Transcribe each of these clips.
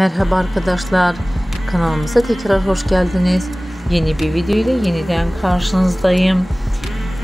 Merhaba arkadaşlar. Kanalımıza tekrar hoş geldiniz. Yeni bir video ile yeniden karşınızdayım.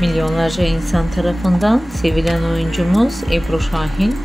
Milyonlarca insan tarafından sevilen oyuncumuz Ebru Şahin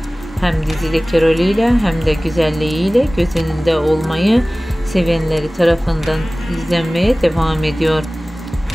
hem dizideki rolüyle hem de güzelliğiyle göz önünde olmayı sevenleri tarafından izlenmeye devam ediyor.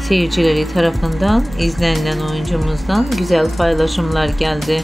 Seyircileri tarafından izlenilen oyuncumuzdan güzel paylaşımlar geldi.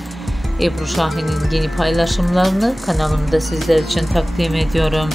Ebru Şahin'in yeni paylaşımlarını kanalımda sizler için takdim ediyorum.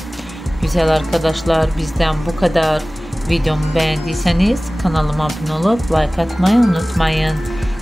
Güzel arkadaşlar bizden bu kadar. Videomu beğendiyseniz kanalıma abone olup like atmayı unutmayın.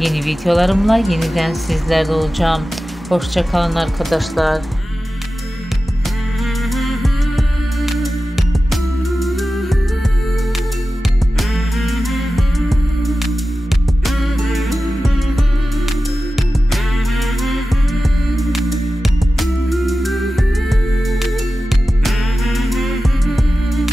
Yeni videolarımla yeniden sizlerle olacağım. Hoşçakalın arkadaşlar.